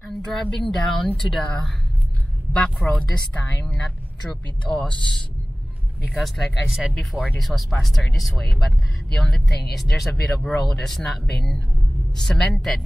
I'm driving down to the back road this time, not through Pitos. Because like I said before, this was faster this way. But the only thing is there's a bit of road that's not been cemented.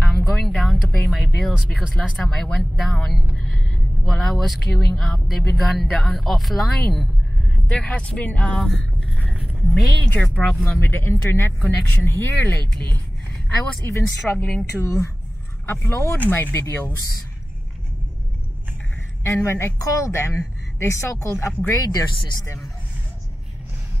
I'm going down to pay my bills because last time I went down while I was queuing up, they began down offline. There has been a major problem with the internet connection here lately. I was even struggling to upload my videos. And when I call them, they so-called upgrade their system.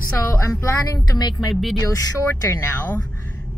So I'm planning to make my video shorter now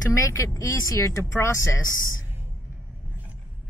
to make it easier to process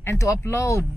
and to upload.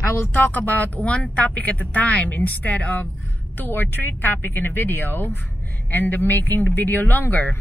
I will talk about one topic at a time instead of two or three topic in a video and making the video longer.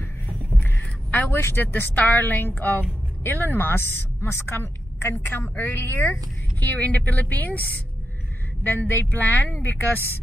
I wish that the Starlink of Elon Musk must come can come earlier here in the Philippines than they plan because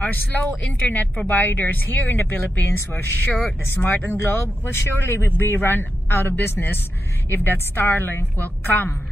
our slow internet providers here in the Philippines will sure the Smart and Globe will surely be run out of business if that Starlink will come.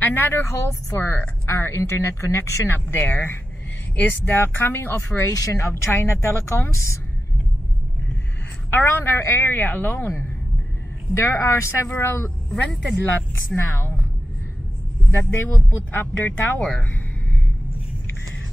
Another hope for our internet connection up there is the coming operation of China Telecoms Around our area alone, there are several rented lots now that they will put up their tower.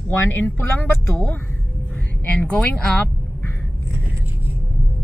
One in Pulang Batu and going up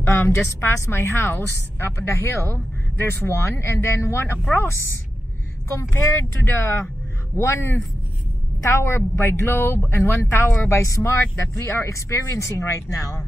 um, just past my house up the hill there's one and then one across compared to the one tower by Globe and one tower by Smart that we are experiencing right now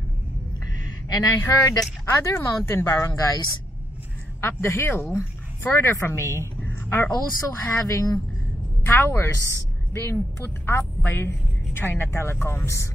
and I heard that other mountain barangays up the hill, further from me, are also having towers being put up by China Telecoms.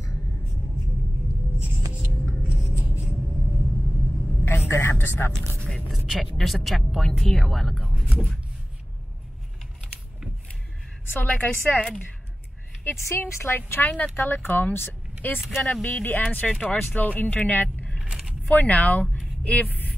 I'm gonna have to stop. There's a checkpoint here a while ago. So like I said, it seems like China Telecoms is gonna be the answer to our slow internet for now, if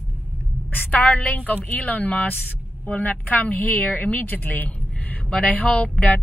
Starlink of Elon Musk will not come here immediately, but I hope that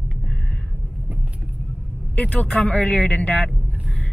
it will come earlier than that.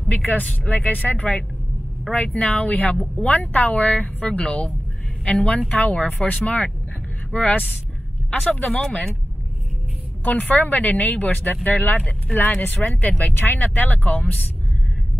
Because like I said right right now we have one tower for Globe and one tower for Smart. Whereas as of the moment confirmed by the neighbors that their land is rented by China Telecoms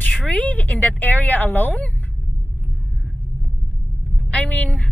three in that area alone I mean,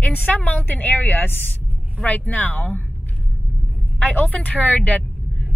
in some mountain areas right now, I often heard that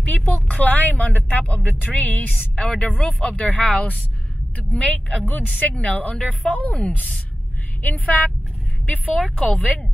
people climb on the top of the trees or the roof of their house to make a good signal on their phones. In fact, before COVID,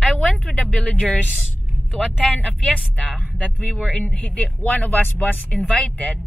I went with the villagers to attend a fiesta that we were in, one of us was invited.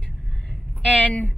And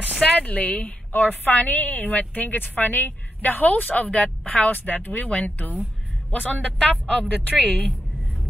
sadly, or funny, you might think it's funny, the host of that house that we went to was on the top of the tree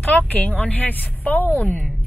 talking on his phone.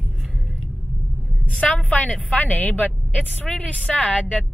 Some find it funny, but it's really sad that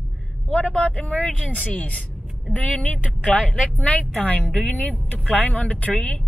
what about emergencies? Do you need to climb, like nighttime, do you need to climb on the tree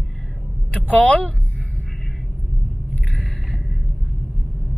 to call?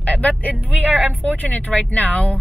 Uh, but it, we are unfortunate right now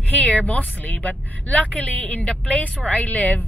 here mostly but luckily in the place where I live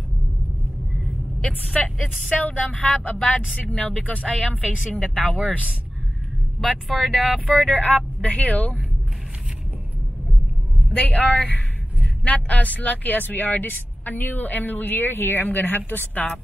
it's it's seldom have a bad signal because I am facing the towers. But for the further up the hill they are not as lucky as we are. This a new year here I'm gonna have to stop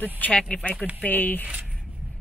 to check if I could pay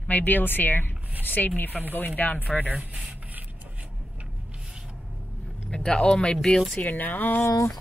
my bills here. Save me from going down further. I got all my bills here now.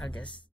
I'll just